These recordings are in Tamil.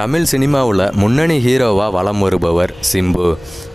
தமிழ் சினிமாவில் முன்னணி ஹீரோவாக வலம் வருபவர் சிம்பு.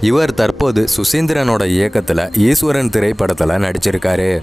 இவர் தற்போது சுசீந்திரனோட இயக்கத்தில் ஈஸ்வரன் திரைப்படத்தில் நடிச்சிருக்காரு.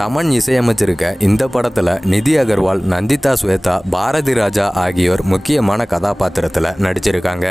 தமன் இசையமைச்சிருக்க இந்த படத்தில் நிதி அகர்வால் நந்திதா ஸ்வேதா பாரதி ராஜா ஆகியோர் முக்கியமான கதாபாத்திரத்தில் நடிச்சிருக்காங்க.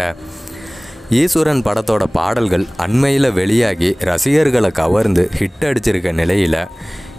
ஈஸ்வரன் படத்தோட பாடல்கள் அண்மையில் வெளியாகி ரசிகர்களை கவர்ந்து ஹிட் அடிச்சிருக்க நிலையில்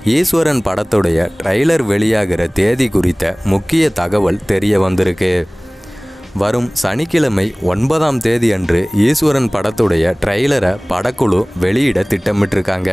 ஈஸ்வரன் படத்துடைய ட்ரைலர் வெளியாகிற தேதி குறித்த முக்கிய தகவல் தெரிய வந்திருக்கு. வரும் சனிக்கிழமை ஒன்பதாம் தேதி அன்று ஈஸ்வரன் படத்துடைய ட்ரைலரை படக்குழு வெளியிட திட்டமிட்டிருக்காங்க.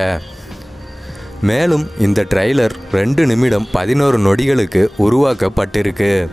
மேலும் இந்த ட்ரெய்லர் ரெண்டு நிமிடம் பதினோரு நொடிகளுக்கு உருவாக்கப்பட்டிருக்கு.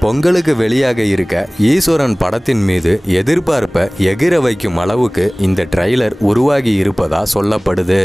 பொங்கலுக்கு வெளியாக இருக்க ஈஸ்வரன் படத்தின் மீது எதிர்பார்ப்பை எகிர வைக்கும் அளவுக்கு இந்த ட்ரைலர் உருவாகி இருப்பதா சொல்லப்படுது.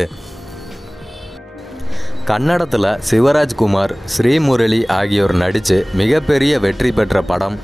கன்னடத்தில் சிவராஜ்குமார் ஸ்ரீமுரளி ஆகியோர் நடித்து மிகப்பெரிய வெற்றி பெற்ற படம்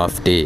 மஃப்டி.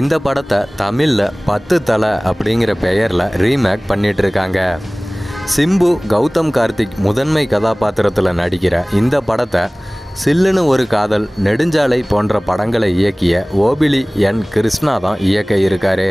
இந்த படத்தை தமிழில் பத்து தலை அப்படிங்கிற பெயரில் ரீமேக் பண்ணிகிட்ருக்காங்க இருக்காங்க சிம்பு கௌதம் கார்த்திக் முதன்மை கதாபாத்திரத்தில் நடிக்கிற இந்த படத்தை சில்லுன்னு ஒரு காதல் நெடுஞ்சாலை போன்ற படங்களை இயக்கிய ஓபிலி என் கிருஷ்ணா தான் இயக்க இருக்காரு.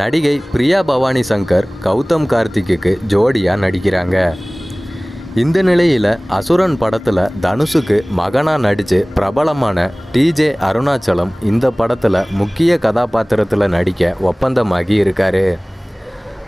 நடிகை பிரியா பவானி சங்கர் கௌதம் கார்த்திக்கு ஜோடியாக நடிக்கிறாங்க. இந்த நிலையில் அசுரன் படத்தில் தனுஷுக்கு மகனாக நடித்து பிரபலமான டிஜே அருணாச்சலம் இந்த படத்தில் முக்கிய கதாபாத்திரத்தில் நடிக்க ஒப்பந்தமாகி இருக்காரு.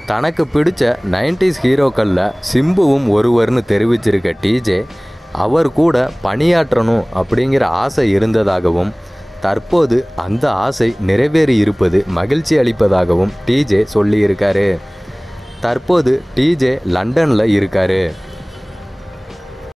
தனக்கு பிடிச்ச நைன்டிஸ் ஹீரோக்களில் சிம்புவும் ஒருவர்னு தெரிவிச்சிருக்க டிஜே அவர் கூட பணியாற்றணும் அப்படிங்கிற ஆசை இருந்ததாகவும் தற்போது அந்த ஆசை நிறைவேறி இருப்பது மகிழ்ச்சி அளிப்பதாகவும் டிஜே சொல்லியிருக்காரு. தற்போது டிஜே லண்டனில் இருக்காரு.